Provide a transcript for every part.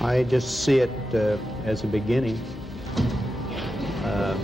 I just see it uh, as a beginning. Uh,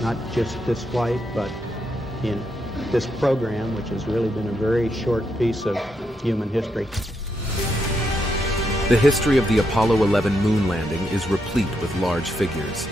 not just this flight, but in this program, which has really been a very short piece of human history. The history of the Apollo 11 moon landing is replete with large figures.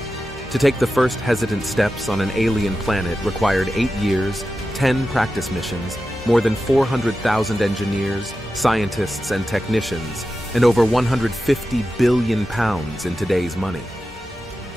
To take the first hesitant steps on an alien planet required eight years, 10 practice missions, more than 400,000 engineers, scientists, and technicians, and over 150 billion pounds in today's money.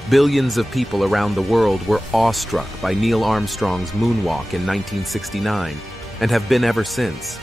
Billions of people around the world were awestruck by Neil Armstrong's moonwalk in 1969 and have been ever since.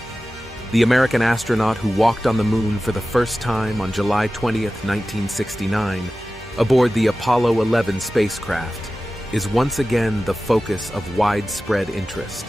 The American astronaut who walked on the moon for the first time on July 20, 1969, aboard the Apollo 11 spacecraft, is once again the focus of widespread interest.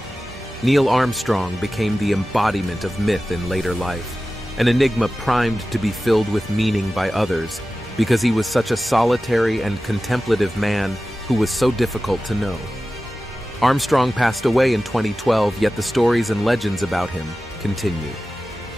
Neil Armstrong became the embodiment of myth in later life, an enigma primed to be filled with meaning by others because he was such a solitary and contemplative man who was so difficult to know. Armstrong passed away in 2012, yet the stories and legends about him continue.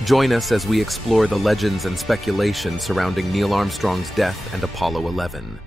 Join us as we explore the legends and speculation surrounding Neil Armstrong's death and Apollo 11.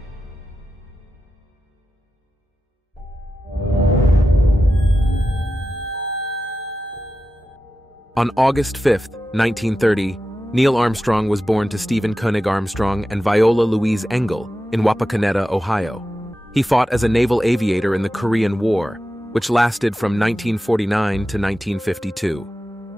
On August 5, 1930, Neil Armstrong was born to Stephen Koenig Armstrong and Viola Louise Engel in Wapakoneta, Ohio. He fought as a naval aviator in the Korean War, which lasted from 1949 to 1952.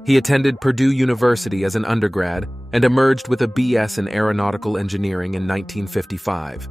He attended Purdue University as an undergrad and emerged with a BS in aeronautical engineering in 1955.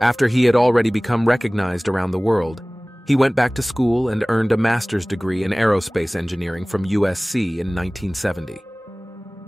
After he had already become recognized around the world, he went back to school and earned a master's degree in aerospace engineering from USC in 1970.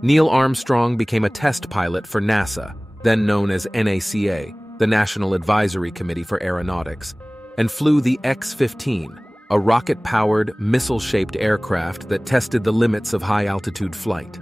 Neil Armstrong became a test pilot for NASA, then known as NACA, the National Advisory Committee for Aeronautics, and flew the X 15, a rocket powered, missile shaped aircraft that tested the limits of high altitude flight.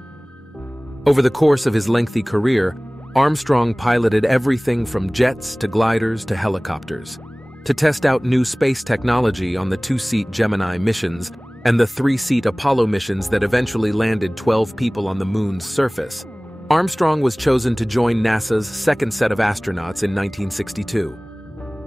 Over the course of his lengthy career, Armstrong piloted everything from jets to gliders to helicopters. To test out new space technology on the two seat Gemini missions and the three-seat Apollo missions that eventually landed 12 people on the moon's surface, Armstrong was chosen to join NASA's second set of astronauts in 1962.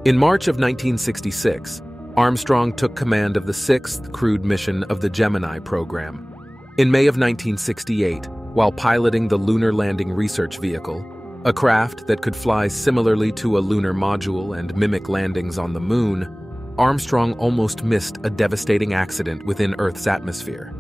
In March of 1966, Armstrong took command of the sixth crewed mission of the Gemini program. In May of 1968, while piloting the Lunar Landing Research Vehicle, a craft that could fly similarly to a lunar module and mimic landings on the moon, Armstrong almost missed a devastating accident within Earth's atmosphere.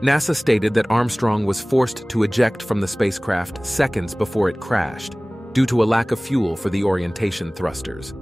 NASA stated that Armstrong was forced to eject from the spacecraft seconds before it crashed, due to a lack of fuel for the orientation thrusters.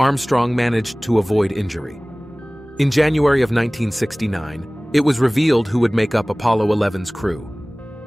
Armstrong managed to avoid injury. In January of 1969, it was revealed who would make up Apollo 11's crew.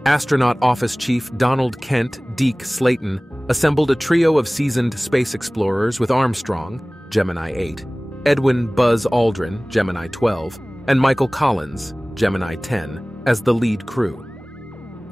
Astronaut Office Chief Donald Kent Deke Slayton assembled a trio of seasoned space explorers with Armstrong, Gemini 8, Edwin Buzz Aldrin, Gemini 12, and Michael Collins, Gemini 10, as the lead crew.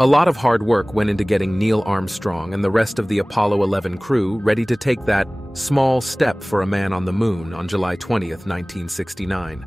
A lot of hard work went into getting Neil Armstrong and the rest of the Apollo 11 crew ready to take that small step for a man on the moon on July 20, 1969.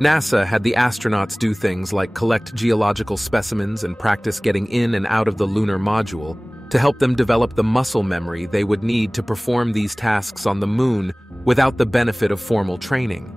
NASA had the astronauts do things like collect geological specimens and practice getting in and out of the lunar module to help them develop the muscle memory they would need to perform these tasks on the moon without the benefit of formal training.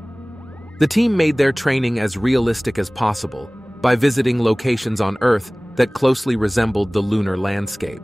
The team made their training as realistic as possible by visiting locations on Earth that closely resembled the lunar landscape.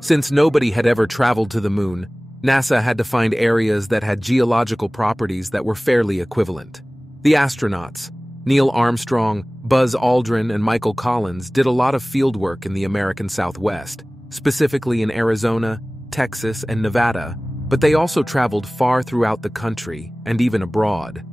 Since nobody had ever traveled to the moon, NASA had to find areas that had geological properties that were fairly equivalent. The astronauts, Neil Armstrong, Buzz Aldrin, and Michael Collins, did a lot of field work in the American Southwest, specifically in Arizona, Texas, and Nevada, but they also traveled far throughout the country and even abroad.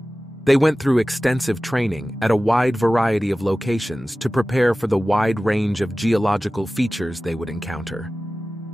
They went through extensive training at a wide variety of locations to prepare for the wide range of geological features they would encounter.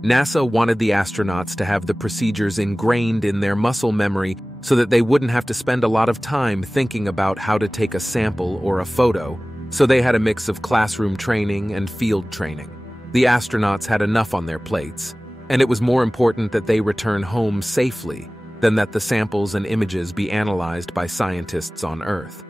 NASA wanted the astronauts to have the procedures ingrained in their muscle memory so that they wouldn't have to spend a lot of time thinking about how to take a sample or a photo, so they had a mix of classroom training and field training. The astronauts had enough on their plates, and it was more important that they return home safely than that the samples and images be analyzed by scientists on Earth.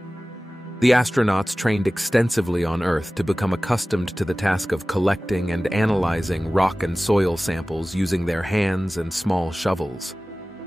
The astronauts trained extensively on Earth to become accustomed to the task of collecting and analyzing rock and soil samples using their hands and small shovels.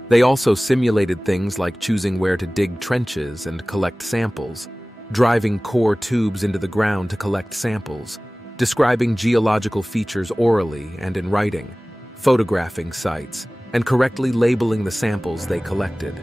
They also simulated things like choosing where to dig trenches and collect samples, driving core tubes into the ground to collect samples, describing geological features orally and in writing, photographing sites, and correctly labeling the samples they collected.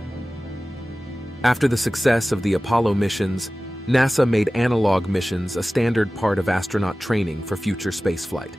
After the success of the Apollo missions, NASA made analog missions a standard part of astronaut training for future spaceflight.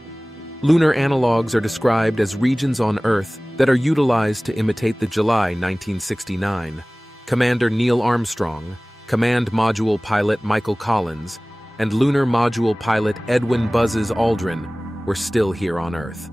Lunar analogs are described as regions on Earth that are utilized to imitate the July 1969 Commander Neil Armstrong, Command Module pilot Michael Collins, and Lunar Module pilot Edwin Buzzes Aldrin were still here on Earth.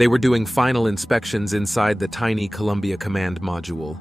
They were doing final inspections inside the tiny Columbia Command Module.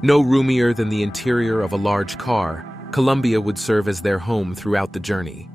No roomier than the interior of a large car, Columbia would serve as their home throughout the journey.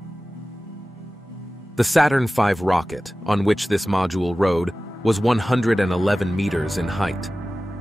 The Saturn V rocket, on which this module rode, was 111 meters in height.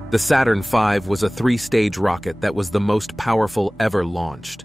The Saturn V was a three-stage rocket that was the most powerful ever launched.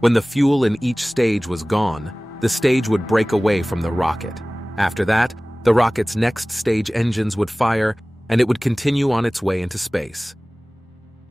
When the fuel in each stage was gone, the stage would break away from the rocket. After that, the rocket's next stage engines would fire and it would continue on its way into space.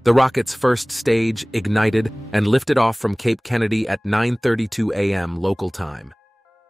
The rocket's first stage ignited and lifted off from Cape Kennedy at 9:32 a.m. local time.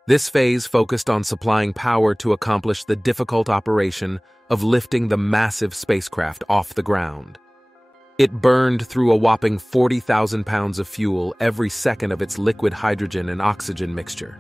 This phase focused on supplying power to accomplish the difficult operation of lifting the massive spacecraft off the ground. It burned through a whopping 40,000 pounds of fuel every second of its liquid hydrogen and oxygen mixture.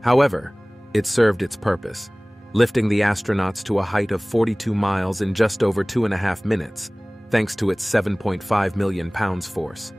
However, it served its purpose, lifting the astronauts to a height of 42 miles in just over two and a half minutes, thanks to its 7.5 million pounds force.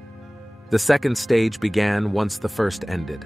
The second stage began once the first ended.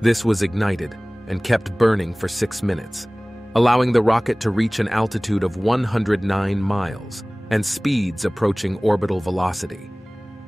This was ignited and kept burning for six minutes, allowing the rocket to reach an altitude of 109 miles and speeds approaching orbital velocity.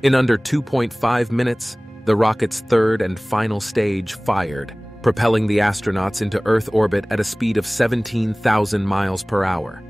In under 2.5 minutes, the rocket's third and final stage fired, propelling the astronauts into Earth orbit at a speed of 17,000 miles per hour.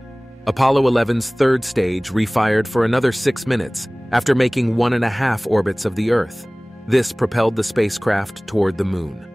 Apollo 11's third stage refired for another six minutes after making one and a half orbits of the Earth. This propelled the spacecraft toward the moon.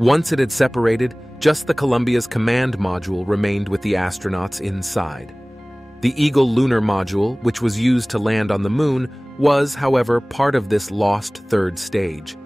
Once it had separated, just the Columbia's command module remained with the astronauts inside. The Eagle lunar module, which was used to land on the moon, was, however, part of this lost third stage.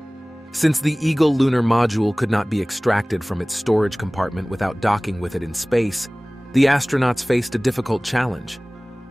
Since the Eagle lunar module could not be extracted from its storage compartment without docking with it in space, the astronauts faced a difficult challenge.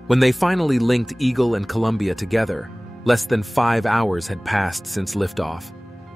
When they finally linked Eagle and Columbia together, less than five hours had passed since liftoff.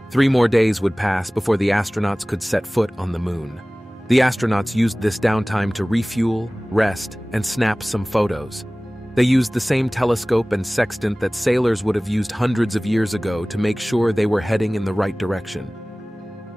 Three more days would pass before the astronauts could set foot on the moon. The astronauts used this downtime to refuel, rest, and snap some photos. They used the same telescope and sextant that sailors would have used hundreds of years ago to make sure they were heading in the right direction.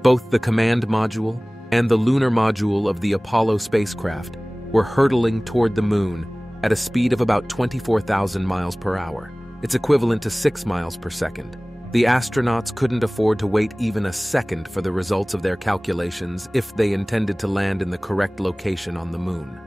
Both the command module and the lunar module of the Apollo spacecraft were hurtling toward the moon at a speed of about 24,000 miles per hour. It's equivalent to 6 miles per second. The astronauts couldn't afford to wait even a second for the results of their calculations if they intended to land in the correct location on the moon.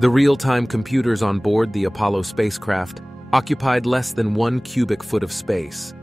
The real-time computers on board the Apollo spacecraft occupied less than one cubic foot of space,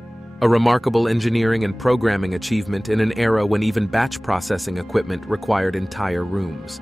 a remarkable engineering and programming achievement in an era when even batch processing equipment required entire rooms.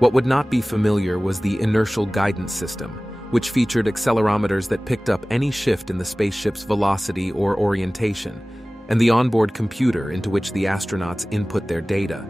What would not be familiar was the inertial guidance system, which featured accelerometers that picked up any shift in the spaceship's velocity or orientation, and the onboard computer into which the astronauts input their data.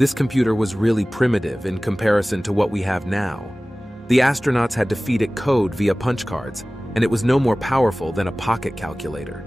This computer was really primitive in comparison to what we have now. The astronauts had to feed it code via punch cards, and it was no more powerful than a pocket calculator.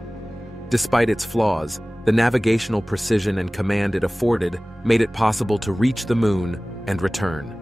Despite its flaws, the navigational precision and command it afforded made it possible to reach the moon and return.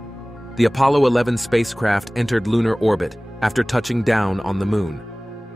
The Apollo 11 spacecraft entered lunar orbit after touching down on the moon.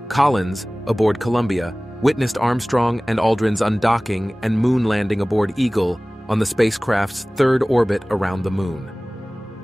Collins, aboard Columbia, witnessed Armstrong and Aldrin's undocking and moon landing aboard Eagle on the spacecraft's third orbit around the moon.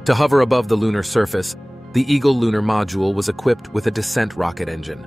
To hover above the lunar surface, the Eagle lunar module was equipped with a descent rocket engine.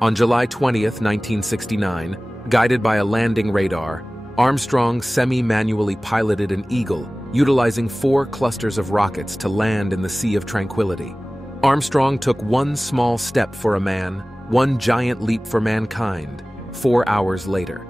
On July 20, 1969, guided by a landing radar, Armstrong semi-manually piloted an Eagle utilizing four clusters of rockets to land in the Sea of Tranquility. Armstrong took one small step for a man, one giant leap for mankind, four hours later.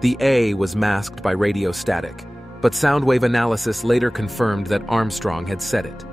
The A was masked by radio static, but sound wave analysis later confirmed that Armstrong had said it.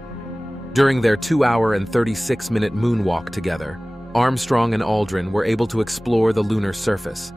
During their two hour and 36 minute moonwalk together, Armstrong and Aldrin were able to explore the lunar surface.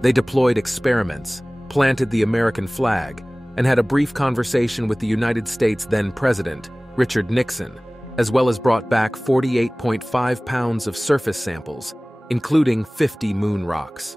They deployed experiments, planted the American flag, and had a brief conversation with the United States then President, Richard Nixon, as well as brought back 48.5 pounds of surface samples, including 50 moon rocks.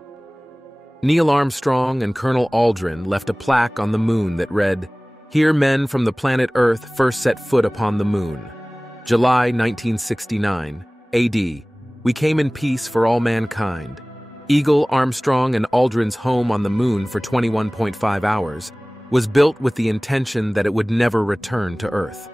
Neil Armstrong and Colonel Aldrin left a plaque on the moon that read, Here men from the planet Earth first set foot upon the moon. July 1969, AD. We came in peace for all mankind. Eagle, Armstrong, and Aldrin's home on the moon for 21.5 hours was built with the intention that it would never return to Earth.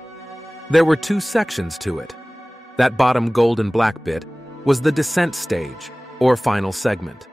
There were two sections to it. That bottom gold and black bit was the descent stage, or final segment.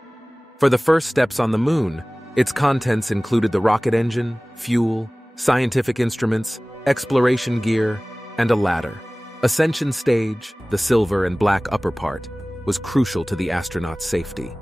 For the first steps on the moon, its contents included the rocket engine, fuel, scientific instruments, exploration gear, and a ladder. Ascension stage, the silver and black upper part, was crucial to the astronauts' safety.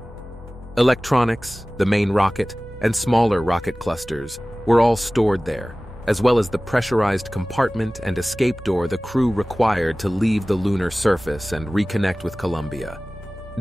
Electronics, the main rocket, and smaller rocket clusters were all stored there, as well as the pressurized compartment and escape door the crew required to leave the lunar surface and reconnect with Columbia.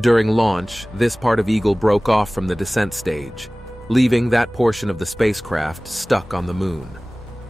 During launch, this part of Eagle broke off from the descent stage, leaving that portion of the spacecraft stuck on the moon.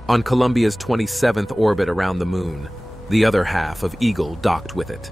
On Columbia's 27th orbit around the moon, the other half of Eagle docked with it.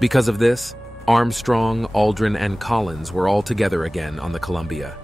Because of this, Armstrong, Aldrin, and Collins were all together again on the Columbia.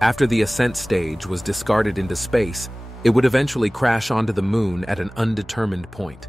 After the ascent stage was discarded into space, it would eventually crash onto the moon at an undetermined point.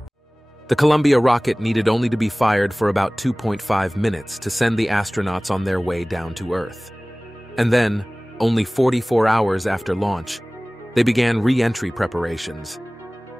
The Columbia rocket needed only to be fired for about 2.5 minutes to send the astronauts on their way down to Earth. And then, only 44 hours after launch, they began re entry preparations.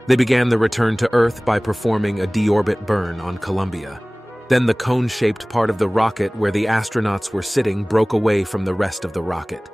They began the return to Earth by performing a deorbit burn on Columbia. Then the cone shaped part of the rocket where the astronauts were sitting broke away from the rest of the rocket.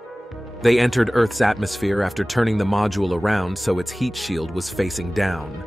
They entered Earth's atmosphere after turning the module around so its heat shield was facing down.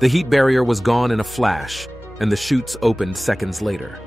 The heat barrier was gone in a flash, and the chutes opened seconds later.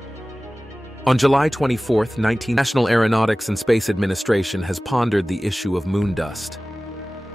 On July 24, 19, National Aeronautics and Space Administration has pondered the issue of moon dust.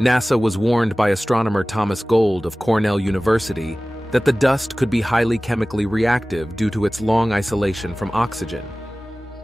NASA was warned by astronomer Thomas Gold of Cornell University that the dust could be highly chemically reactive due to its long isolation from oxygen.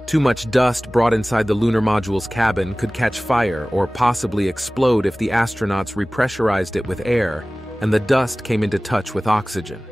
Too much dust brought inside the lunar module's cabin could catch fire or possibly explode if the astronauts repressurized it with air and the dust came into touch with oxygen.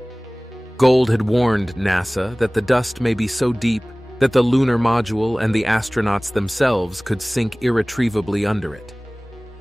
Gold had warned NASA that the dust may be so deep that the lunar module and the astronauts themselves could sink irretrievably under it.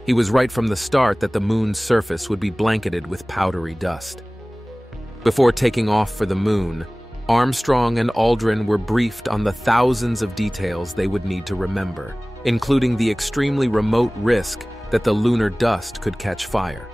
He was right from the start that the moon's surface would be blanketed with powdery dust. Before taking off for the moon, Armstrong and Aldrin were briefed on the thousands of details they would need to remember, including the extremely remote risk that the lunar dust could catch fire.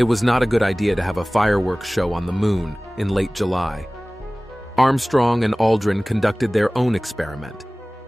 It was not a good idea to have a fireworks show on the moon in late July. Armstrong and Aldrin conducted their own experiment.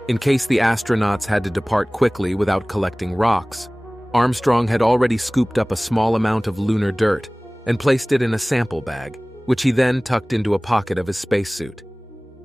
In case the astronauts had to depart quickly without collecting rocks, Armstrong had already scooped up a small amount of lunar dirt and placed it in a sample bag, which he then tucked into a pocket of his spacesuit.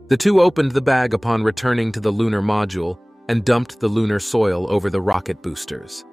The two opened the bag upon returning to the lunar module and dumped the lunar soil over the rocket boosters.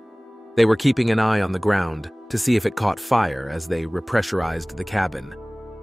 They were keeping an eye on the ground to see if it caught fire as they repressurized the cabin.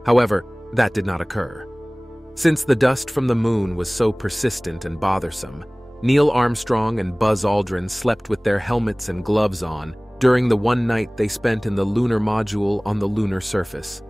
However, that did not occur. Since the dust from the moon was so persistent and bothersome, Neil Armstrong and Buzz Aldrin slept with their helmets and gloves on during the one night they spent in the lunar module on the lunar surface.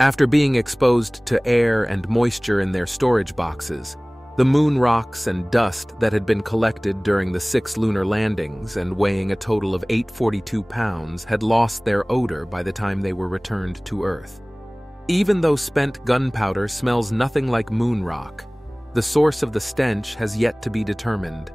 After being exposed to air and moisture in their storage boxes, the moon rocks and dust that had been collected during the six lunar landings and weighing a total of 842 pounds had lost their odor by the time they were returned to Earth. Even though spent gunpowder smells nothing like moon rock, the source of the stench has yet to be determined.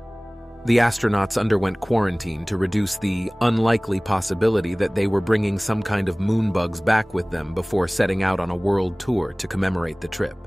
The astronauts underwent quarantine to reduce the unlikely possibility that they were bringing some kind of moonbugs back with them before setting out on a world tour to commemorate the trip.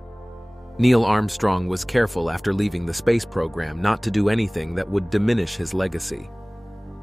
Neil Armstrong was careful after leaving the space program not to do anything that would diminish his legacy.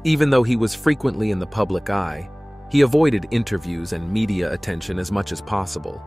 Even though he was frequently in the public eye, he avoided interviews and media attention as much as possible.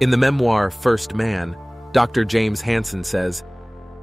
In the memoir First Man, Dr. James Hansen says,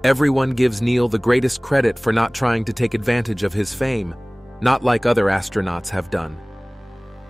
Everyone gives Neil the greatest credit for not trying to take advantage of his fame, not like other astronauts have done.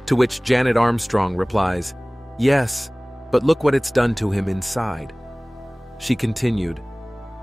To which Janet Armstrong replies, Yes, but look what it's done to him inside. She continued,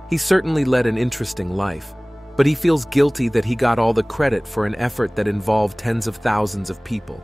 He certainly led an interesting life, but he feels guilty that he got all the credit for an effort that involved tens of thousands of people.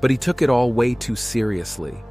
But he took it all way too seriously.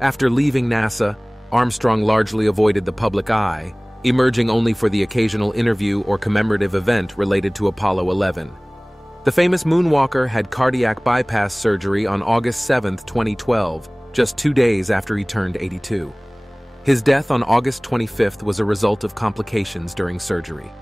After leaving NASA, Armstrong largely avoided the public eye, emerging only for the occasional interview or commemorative event related to Apollo 11. The famous moonwalker had cardiac bypass surgery on August 7, 2012, just two days after he turned 82. His death on August 25th was a result of complications during surgery.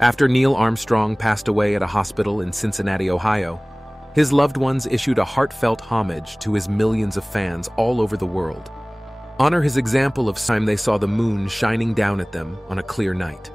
After Neil Armstrong passed away at a hospital in Cincinnati, Ohio, his loved ones issued a heartfelt homage to his millions of fans all over the world. Honor his example of time they saw the moon shining down at them on a clear night.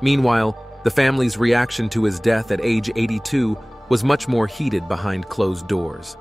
Meanwhile, the family's reaction to his death at age 82 was much more heated behind closed doors.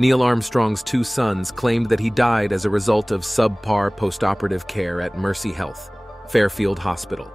Neil Armstrong's two sons claimed that he died as a result of subpar postoperative care at Mercy Health, Fairfield Hospital.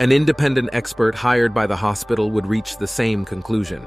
An independent expert hired by the hospital would reach the same conclusion.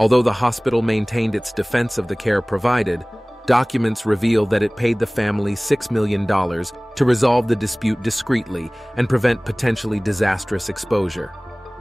Although the hospital maintained its defense of the care provided, documents reveal that it paid the family $6 million to resolve the dispute discreetly and prevent potentially disastrous exposure.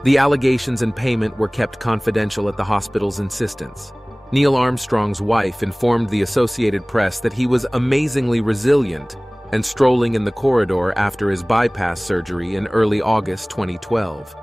The allegations and payment were kept confidential at the hospital's insistence. Neil Armstrong's wife informed the Associated Press that he was amazingly resilient and strolling in the corridor after his bypass surgery in early August 2012.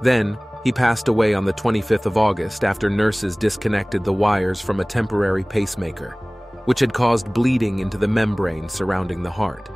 Then, he passed away on the 25th of August after nurses disconnected the wires from a temporary pacemaker, which had caused bleeding into the membrane surrounding the heart.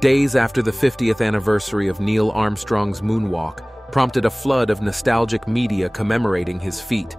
Days after the 50th anniversary of Neil Armstrong's moonwalk prompted a flood of nostalgic media commemorating his feat,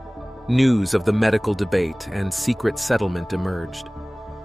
News of the medical debate and secret settlement emerged.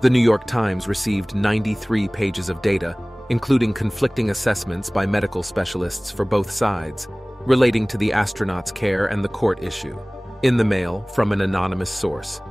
The New York Times received 93 pages of data, including conflicting assessments by medical specialists for both sides, relating to the astronaut's care and the court issue, in the mail from an anonymous source.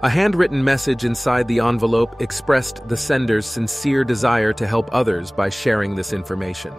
A handwritten message inside the envelope expressed the sender's sincere desire to help others by sharing this information.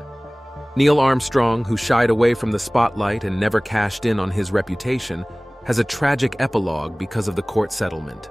Neil Armstrong, who shied away from the spotlight and never cashed in on his reputation, has a tragic epilogue because of the court settlement.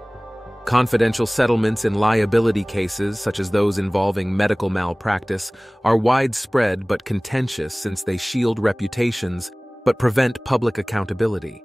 Confidential settlements in liability cases, such as those involving medical malpractice, are widespread but contentious since they shield reputations but prevent public accountability.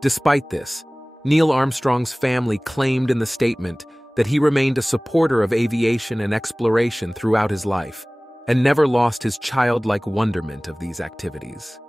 Despite this, Neil Armstrong's family claimed in the statement that he remained a supporter of aviation and exploration throughout his life and never lost his childlike wonderment of these activities.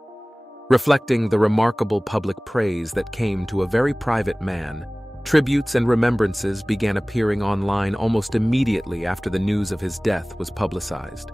Reflecting the remarkable public praise that came to a very private man, tributes and remembrances began appearing online almost immediately after the news of his death was publicized.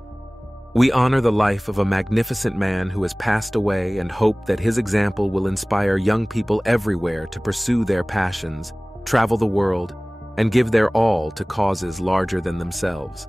We honor the life of a magnificent man who has passed away and hope that his example will inspire young people everywhere to pursue their passions, travel the world, and give their all to causes larger than themselves.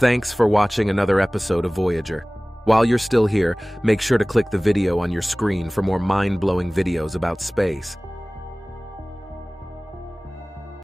Thanks for watching another episode of Voyager. While you're still here, make sure to click the video on your screen for more mind-blowing videos about space.